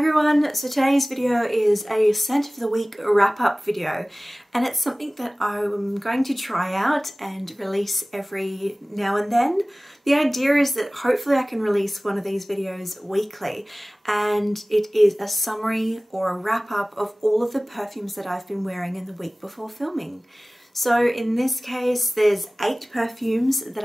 everyone, so today's video is a scent of the week wrap up video and it's something that I'm going to try out and release every now and then. The idea is that hopefully I can release one of these videos weekly and it is a summary or a wrap up of all of the perfumes that I've been wearing in the week before filming. So in this case, there's eight perfumes that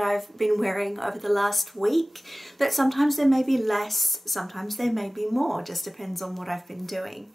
I've been wearing over the last week, but sometimes there may be less, sometimes there may be more, just depends on what I've been doing.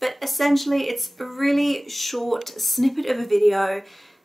But essentially it's a really short snippet of a video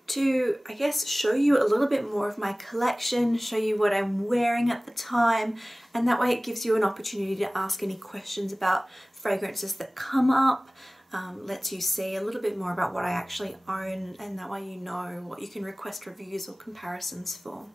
to, I guess, show you a little bit more of my collection, show you what I'm wearing at the time, and that way it gives you an opportunity to ask any questions about fragrances that come up, um, lets you see a little bit more about what I actually own and that way you know what you can request reviews or comparisons for.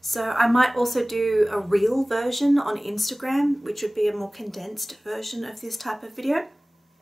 So I might also do a reel version on Instagram, which would be a more condensed version of this type of video.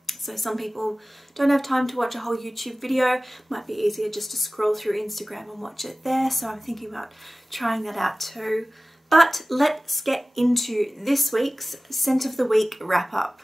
So some people don't have time to watch a whole YouTube video, might be easier just to scroll through Instagram and watch it there. So I'm thinking about trying that out too. But let's get into this week's Scent of the Week wrap up.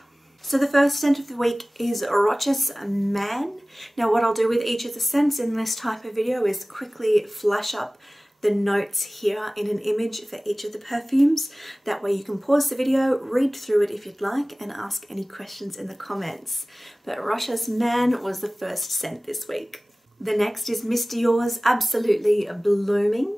So the first scent of the week is Rochas Man. Now what I'll do with each of the scents in this type of video is quickly flash up the notes here in an image for each of the perfumes. That way you can pause the video, read through it if you'd like, and ask any questions in the comments. But Rochas Man was the first scent this week. The next is Miss Dior's Absolutely Blooming.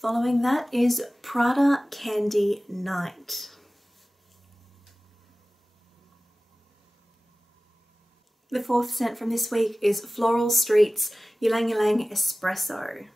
Following that is Prada Candy Night. The fourth scent from this week is Floral Street's Ylang Ylang Espresso.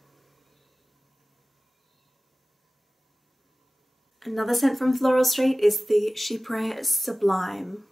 Another scent from Floral Street is the Chypre Sublime.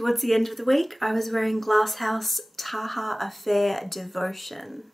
Towards the end of the week, I was wearing Glasshouse Tahaa Affair Devotion.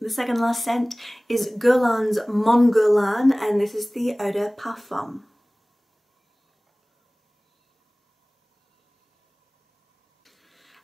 The second last scent is Guerlain's Mon Guerlain, and this is the Eau Parfum.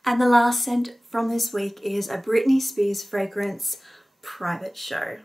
And the last scent from this week is a Britney Spears fragrance, Private Show.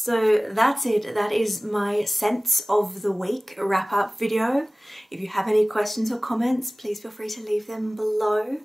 So that's it. That is my Scents of the week wrap up video. If you have any questions or comments, please feel free to leave them below.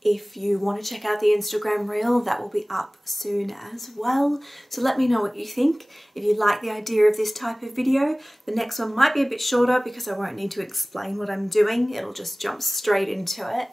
If you want to check out the Instagram reel, that will be up soon as well. So let me know what you think. If you like the idea of this type of video, the next one might be a bit shorter because I won't need to explain what I'm doing. It'll just jump straight into it.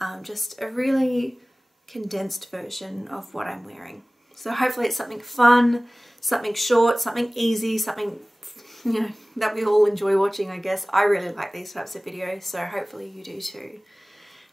Um, just a really condensed version of what I'm wearing. So hopefully it's something fun, something short, something easy, something you know that we all enjoy watching I guess. I really like these types of videos so hopefully you do too.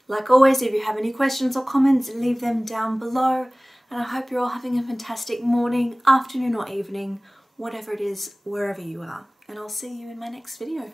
Like always if you have any questions or comments leave them down below and I hope you're all having a fantastic morning, afternoon or evening, whatever it is, wherever you are. And I'll see you in my next video.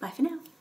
Bye for now.